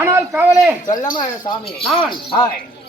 ஆனால் கவலை. சொல்லமா சாமி? நான்.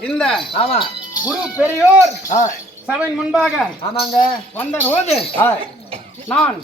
இந்த ஆமா. குரு பெரியோர் சபை முன்பாக ஆமாங்க. வந்த போது நான்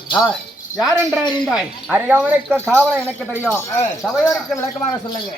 யார் என்று அறிந்தாய்? அறியாமலுக்கு காவலம் எனக்கு தெரியும். சபையோருக்கு விளக்கமாக சொல்லுங்க.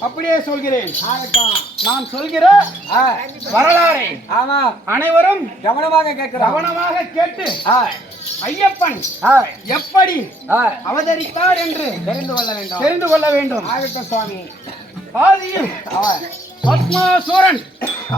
அப்படியே சொல்கிறேன். நான் சொல்கிற வரலாறை ஆமா. அனைவரும் கவனமாக கேட்கிறோம் கவனமாக கேட்டு ஐயப்பன் எப்படி அவதரித்தார் என்று தெரிந்து கொள்ள வேண்டும். தெரிந்து கொள்ள வேண்டும். ஆகட்டும் சுவாமி. ஆதியில் பத்மாசூரன்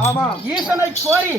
ஆமா. ஈசனை கோரி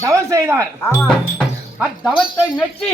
தவம் செய்தார். ஆமா. அத்தவத்தை மெச்சி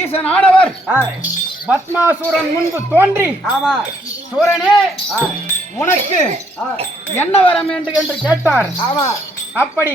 ஈசனானவர் பத்மாசூரன் முன்பு தோன்றி ஆமா. சூரனே உனக்கு என்ன வர வேண்டும் என்று கேட்டார். ஆமா. அப்படி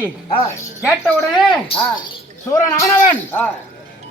கேட்டவுடனே ஹாய் சூரனானவன் ஹாய்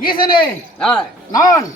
ஈசனே நான்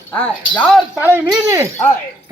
யார் தலை மீது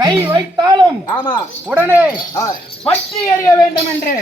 கை வைத்தாலும் ஆமா. உடனே பற்றி எறிய வேண்டும் என்று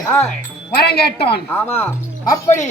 வரம் கேட்டான். ஆமா. அப்படி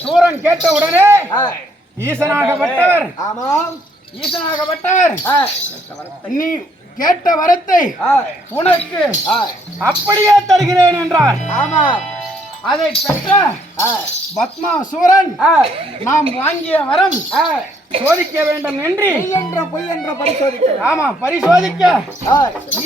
சூரன் கேட்ட உடனே ஈசனாகப்பட்டவர். ஆமாம். ஈசனாகப்பட்டவர். நீ கேட்ட வரத்தை உனக்கு அப்படியே தருகிறேன் என்றார். ஆமா. அதை பெற்ற பத்மா சூரன் நாம் வாங்கிய வரம் சோதிக்க வேண்டும் என்று. பொய் என்ற பொய் என்ற பரிசோதிக்கிறார் ஆமா பரிசோதிக்க.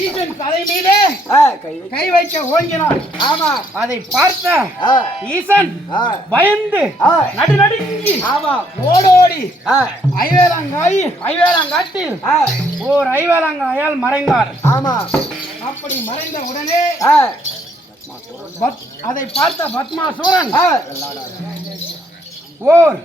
ஈசன் தலை மீதே கை வைக்க ஓங்கினான் ஆமா. அதை பார்த்த ஈசன் பயந்து ஹாய் நடுநடுங்கி ஆமா. ஓடோடி. ஐவேலங்காய் ஐவேலங்காட்டில் ஓர் ஐவேலங்காயால் மறைந்தார். ஆமா. அப்படி மறைந்த உடனே அதை பார்த்த பத்மாசூரன் ஓர்.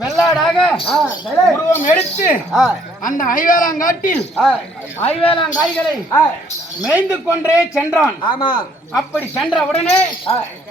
வெள்ளாடாக உருவம் எடுத்து அந்த ஐவேலங்காட்டில் ஐவேலங்காய்களை மேய்ந்து கொண்டே சென்றான். ஆமா. அப்படி சென்ற உடனே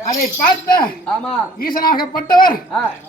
அதை பார்த்த ஆமா. ஈசனாகப்பட்டவர்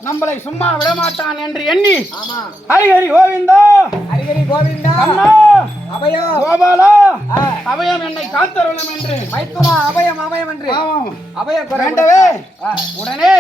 நம்மளை சும்மா விடமாட்டான் என்று எண்ணி ஆமா. ஹரிஹரி கோவிந்தா. ஹரிஹரி கோவிந்தா. கோபாலா அபயம் என்னை காத்தருளும் என்று. மைத்துனா அபயம் அபயம் என்று. ஆமாம். அபய குரல் வேண்டவே. உடனே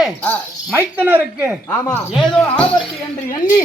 மைத்தனருக்கு ஆமா. ஏதோ ஆபத்து என்று எண்ணி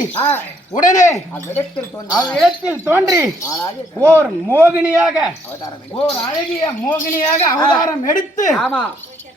உடனே அவ்விடத்தில் தோன்றி. ஓர் மோகினியாக. ஓர் அழகிய மோகினியாக அவதாரம் எடுத்து ஆமா.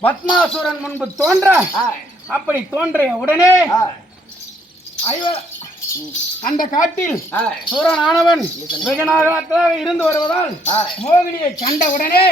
பத்மாசுரன் முன்பு தோன்ற அப்படி தோன்றிய உடனே ஹாய் ஐவ அந்த காட்டில் சூரனானவன் நாளாக இருந்து வருவதால் மோகினியை கண்ட உடனே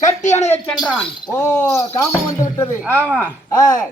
கட்டி அணையச் சென்றான். ஓ காமம் வந்து விட்டது. ஆமா.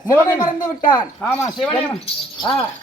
சிவனை. மறந்து விட்டான். ஆமா சிவனை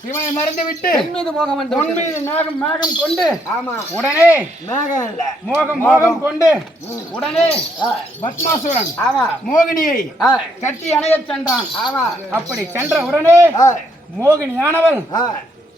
சிவனை மறந்து விட்டு மீது மோகம் வந்து பொன். மீது மேகம் மேகம் கொண்டு ஆமா. உடனே மேகம். இல்ல மோகம். மோகம் கொண்டு உடனே பத்மாசுரன் ஆமா. மோகினியை கட்டி அணையச் சென்றான். ஆமா. அப்படி சென்ற உடனே மோகினியானவள்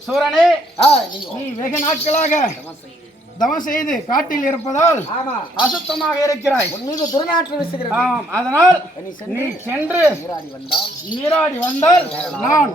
சூரனே நீ வெகு நாட்களாக தவம் செய்து காட்டில் இருப்பதால் ஆமா. அசுத்தமாக இருக்கிறாய். உன் மீது துர்நாற்று வீசுகிறது. ஆம் அதனால் நீ சென்று நீராடி வந்தால் நீராடி வந்தால் நான்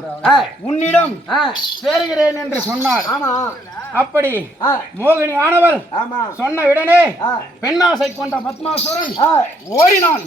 உன்னிடம் சேருகிறேன் என்று சொன்னார். ஆமா. அப்படி மோகினி ஆனவள் ஆமா. சொன்ன உடனே பெண்ணாசை கொண்ட பத்மாசுரன் ஓடினான்.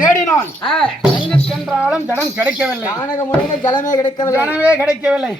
தேடினான். எங்கு சென்றாலும் ஜடம் கிடைக்கவில்லை. கானக முறையில ஜலமே கிடைக்கவில்லை. ஜனமே கிடைக்கவில்லை.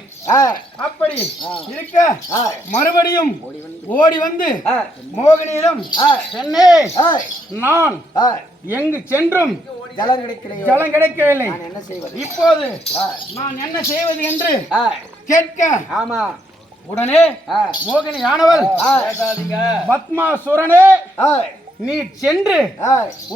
அப்படி இருக்க மறுபடியும் ஓடி ஓடி வந்து பெண்ணே ஹாய் நான் எங்கு சென்றும் ஜலம் கிடைக்கலையே? ஜலம் கிடைக்கவில்லை. நான் என்ன செய்வது? இப்போது நான் என்ன செய்வது என்று கேட்க ஆமா. உடனே மோகினி ஆனவள் ஹாய் பத்மாசுரனே ஹாய் நீ சென்று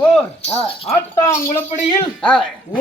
ஓர் ஆட்டாங்குளப்படியில்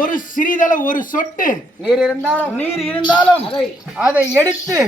ஒரு சிறிதள ஒரு சொட்டு நீர் இருந்தாலும் நீர் இருந்தாலும் அதை. அதை எடுத்து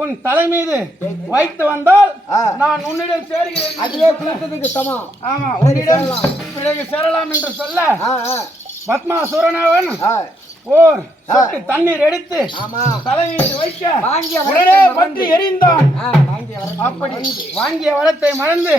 உன் தலை மீது வைத்து வந்தால். நான் உன்னிடம் சேருகிறேன் அதுவே குளித்ததுக்கு சமம். ஆமா உன்னிடம் பிறகு சேரலாம் என்று சொல்ல. பத்மாசுரனவன் ஹாய் ஓர் சொட்டு தண்ணீர் எடுத்து ஆமா. தலை மீது வைக்க வாங்கிய உடனே பற்றி. எரிந்தான். அப்படி. வாங்கிய வரத்தை மறந்து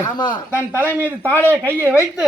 தன் தலை மீது தாளே கையை வைத்து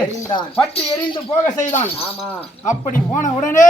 பற்றி எரிந்து போக செய்தான். ஆமா. அப்படி போன உடனே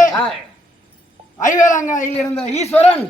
ஐவேலங்காயில் இருந்த ஈஸ்வரன்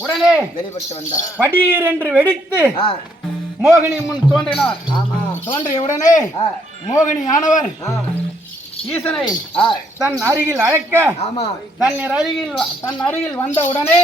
உடனே வெளிப்பட்டு வந்தார். படீர் என்று வெடித்து மோகினி முன் தோன்றினார். தோன்றிய உடனே மோகினி ஆனவர் ஈசனை தன் அருகில் அழைக்க தன் அருகில் தன் அருகில் வந்த உடனே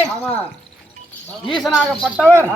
ஈசனாகப்பட்டவர்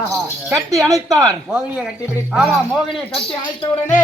கட்டி அணைத்தார். மோகினியை கட்டி ஆமா மோகினியை கட்டி அணைத்த உடனே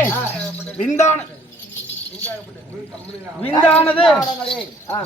விந்தான விந்தானது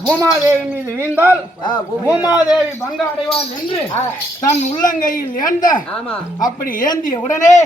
பூமாதேவி மீது வீழ்ந்தால் பூமாதேவி பங்க அடைவாள் என்று தன் உள்ளங்கையில் ஏந்த அப்படி ஏந்திய உடனே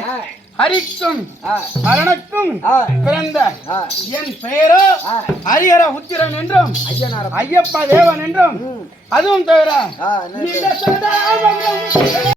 ஹரிக்கும் அரணக்கும் பிறந்த என் பெயரோ ஹரிஹர உத்திரன் என்றும் ஐயப்பா தேவன் என்றும் அதுவும் தவிர